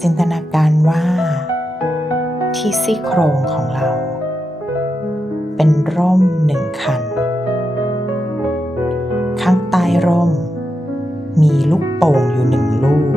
จินตนาการว่า ที่ซี่โครงของเรา เป็นร่มหนึ่งคัน ข้างใต้ร่ม มีลูกโป่งอยู่หนึ่งลูก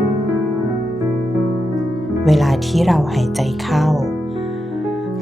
เวลาที่เราหายใจเข้า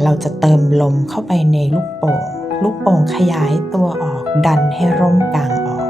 เราจะเติมลมเข้าไปในลูกโป่ง ลูกโป่งขยายตัวออกดันให้ร่มกลางออก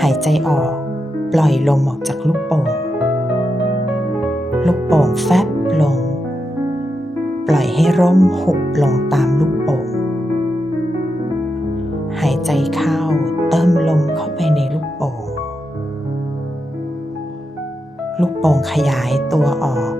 หายใจออก ปล่อยลมออกจากลูกโป่ง ลูกโป่งแฟบลง ปล่อยให้ร่มหุบลงตามลูกโป่ง หายใจเข้าเติมลมเข้าไปในลูกโป่ง ลูกโป่งขยายตัวออก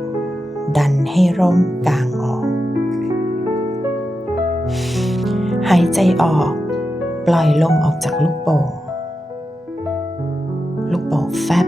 ดันให้ร่มกลางออก หายใจออก ปล่อยลมออกจากลูกโป่ง ลูกโป่งแฟบ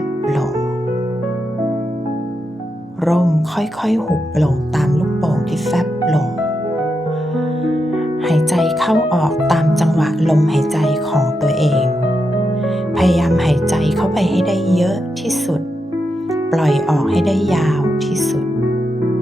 ร่มค่อยๆ หุบลงตามลูกโป่งที่แฟบลง หายใจเข้าออกตามจังหวะลมหายใจของตัวเอง พยายามหายใจเข้าไปให้ได้เยอะที่สุด ปล่อยออกให้ได้ยาวที่สุด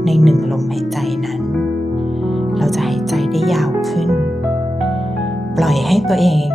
ในหนึ่งลมหายใจนั้น เราจะหายใจได้ยาวขึ้น ปล่อยให้ตัวเอง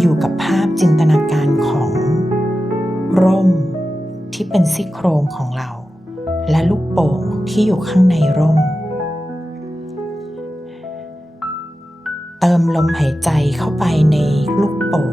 อยู่กับภาพจินตนาการของร่ม ที่เป็นซี่โครงของเรา และลูกโป่งที่อยู่ข้างในร่ม เติมลมหายใจเข้าไปในลูกโป่ง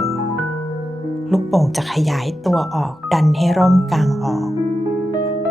ลูกโป่งจะขยายตัวออกดันให้ร่มกลางออก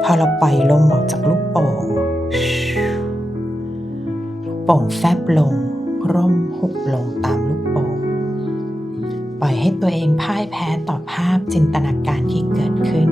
พอเราปล่อยลมออกจากลูกโป่ง ลูกโป่งแฟบลง ร่มหุบลงตามลูกโป่งปล่อยให้ตัวเองพ่ายแพ้ต่อภาพจินตนาการที่เกิดขึ้น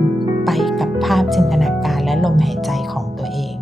ไปกับภาพจินตนาการและลมหายใจของตัวเอง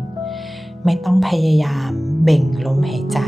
ไม่ต้องพยายามเบ่งลมหายใจ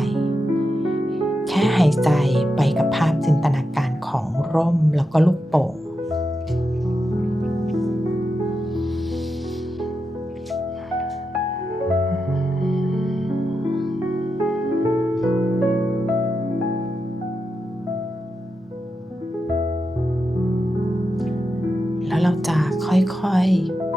แค่หายใจไปกับภาพจินตนาการของร่มแล้วก็ลูกโป่ง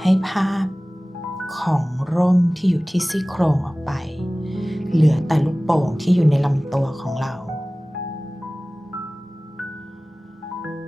ให้ภาพของร่มที่อยู่ที่ซี่โครงออกไป เหลือแต่ลูกโป่งที่อยู่ในลำตัวของเรา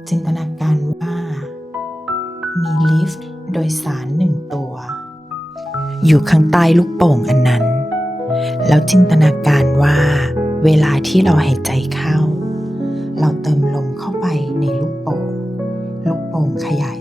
จินตนาการว่า มีลิฟต์โดยสารหนึ่งตัว อยู่ข้างใต้ลูกโป่งอันนั้น แล้วจินตนาการว่า เวลาที่เราหายใจเข้า เราเติมลมเข้าไปในลูกโป่ง ลูกโป่งขยาย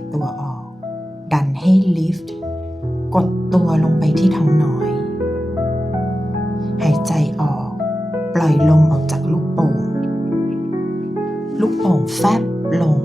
ให้ลิฟต์กดตัวลงไปที่ท้องน้อย หายใจออก ปล่อยลมออกจากลูกโป่ง ลูกโป่งแฟบลง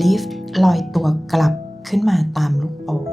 ลิฟต์ลอยตัวกลับขึ้นมาตามลูกโป่ง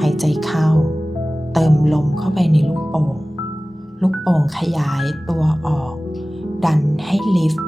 หายใจเข้า เติมลมเข้าไปในลูกโป่ง ลูกโป่งขยายตัวออก ดันให้ลิฟต์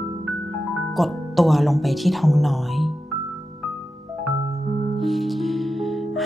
กดตัวลงไปที่ท้องน้อย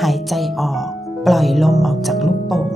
หายใจออก ปล่อยลมออกจากลูกโป่ง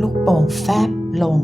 ลูกโป่งแฟบลง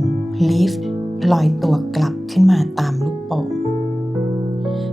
ลิฟต์ลอยตัวกลับขึ้นมาตามลูกโป่ง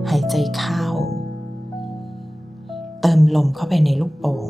หายใจเข้า เติมลมเข้าไปในลูกโป่ง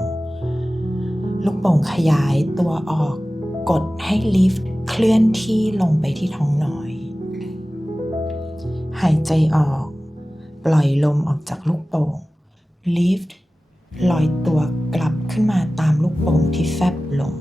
ลูกโป่งขยายตัวออก กดให้ลิฟต์เคลื่อนที่ลงไปที่ท้องน้อย หายใจออก ปล่อยลมออกจากลูกโป่ง ลิฟต์ลอยตัว ขึ้นมาตามลูกโป่งที่แฟบลง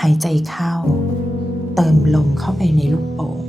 หายใจเข้า เติมลมเข้าไปในลูกโป่ง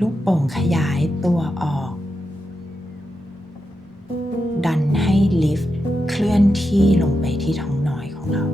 ลูกโป่งขยายตัวออก ดันให้ลิฟต์เคลื่อนที่ลงไปที่ท้องน้อยของเรา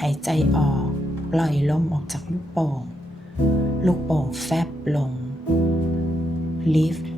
หายใจออกปล่อยลมออกจากลูกโป่ง ลูกโป่งแฟบลงลิฟต์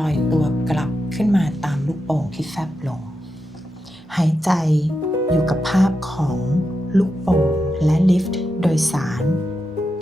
ลอยตัวกลับขึ้นมาตามลูกโป่งที่แฟบลง หายใจอยู่กับภาพของลูกโป่งและลิฟต์โดยสาร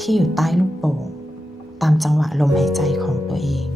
ที่อยู่ใต้ลูกโป่งตามจังหวะลมหายใจของตัวเอง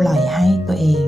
ปล่อยให้ตัวเอง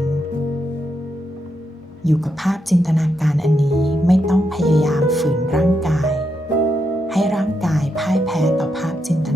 อยู่กับภาพจินตนาการอันนี้ไม่ต้องพยายามฝืนร่างกาย ให้ร่างกายพ่ายแพ้ต่อภาพจินตนา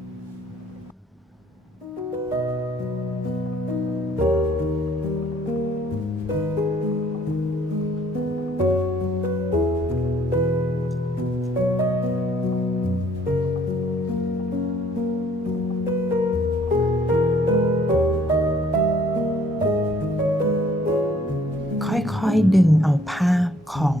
อยๆ ดึงเอาภาพของ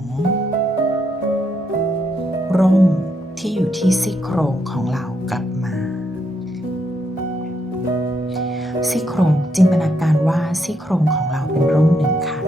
ร่มที่อยู่ที่ซี่โครงของเรากลับมา ซี่โครงจินตนาการว่าซี่โครงของเราเป็นร่มหนึ่งคัน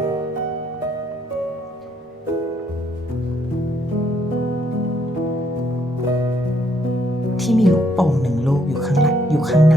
ที่มีลูกโป่งหนึ่งลูกอยู่ข้างหลังอยู่ข้างใน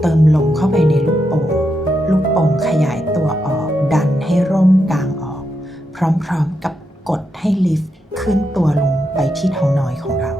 เติมลมเข้าไปในลูกโป่ง ลูกโป่งขยายตัวออก ดันให้ร่มกลางออก พร้อมๆกับกดให้ลิฟต์ขึ้นตัวลงไปที่ท้องน้อยของเรา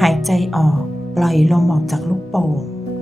หายใจออก ปล่อยลมออกจากลูกโป่ง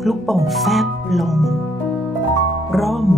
ลูกโป่งแฟบลง ร่ม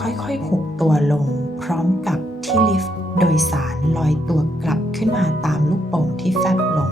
ค่อยๆหุบตัวลง พร้อมกับที่ลิฟต์โดยสารลอยตัวกลับขึ้นมาตามลูกโป่งที่แฟบลง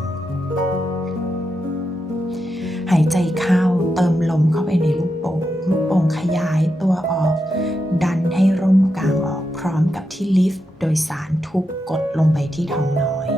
หายใจเข้าเติมลมเข้าไปในลูกโป่งลูกโป่งขยายตัวออก ดันให้ร่มกลางออกพร้อมกับที่ลิฟต์โดยสารทุกกดลงไปที่ท้องน้อย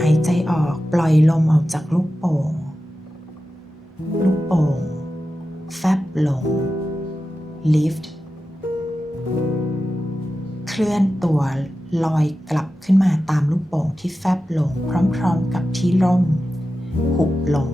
หายใจออกปล่อยลมออกจากลูกโป่ง ลูกโป่ง แฟบลงลิฟต์ ลื่อนตัวลอยกลับขึ้นมาตามลูกโป่งที่แฟบลงพร้อมๆกับที่ร่ม หุบลง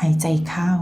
หายใจเข้า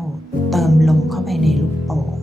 เติมลมเข้าไปในลูกโป่ง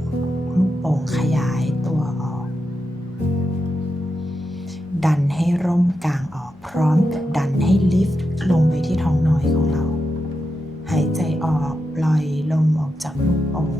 ลูกโป่งขยายตัวออก ดันให้ร่มกลางออกพร้อมกับดันให้ลิฟต์ลงไปที่ท้องน้อยของเรา หายใจออกปล่อยลมออกจากลูกโป่ง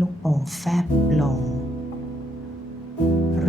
ลูกโป่งแฟบลง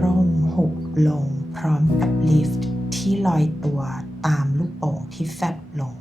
ร่มหุบลงพร้อมกับลิฟต์ที่ลอยตัวตามลูกโป่งที่แฟบลง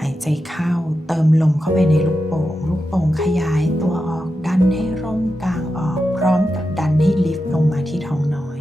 หายใจเข้าเติมลมเข้าไปในลูกโป่ง ลูกโป่งขยายตัวออกดันให้ร่มกลางออกพร้อมกับดันให้ลิฟต์ลงมาที่ท้องน้อย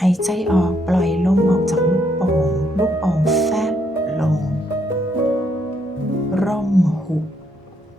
หายใจออกปล่อยลมออกจากลูกโป่ง ลูกโป่งแฟบลงุ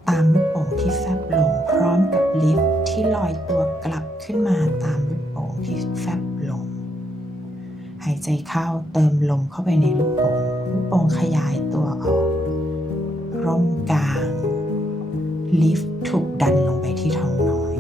ตามลูกโป่งที่แฟบลงพร้อมกับลิฟที่ลอยตัวกลับขึ้นมาตามลูกโป่งที่แฟบลง หายใจเข้าเติมลมเข้าไปในลูกโป่งลูกโป่งขยายตัวออก ร่มกลาง ลิฟถูกดันลงไปที่ท้องน้อย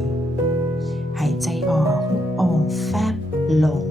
หายใจออกลูกโป่งแฟบลง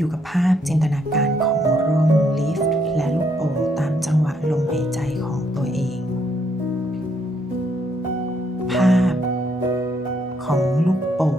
อยู่กับภาพจินตนาการของร่มลิฟต์และลูกโป่งตามจังหวะลมหายใจของตัวเอง ภาพของลูกโป่ง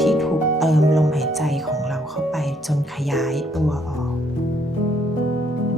ที่ถูกเติมลมหายใจของเราเข้าไปจนขยายตัวออก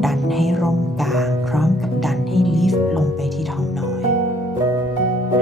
ดันให้ร่มกลางพร้อมกับดันให้ลิฟต์ลงไปที่ท้องน้อย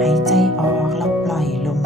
หายใจออกแล้วปล่อยลม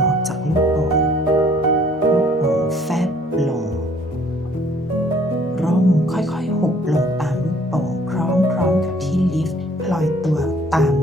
ลอยตัวตาม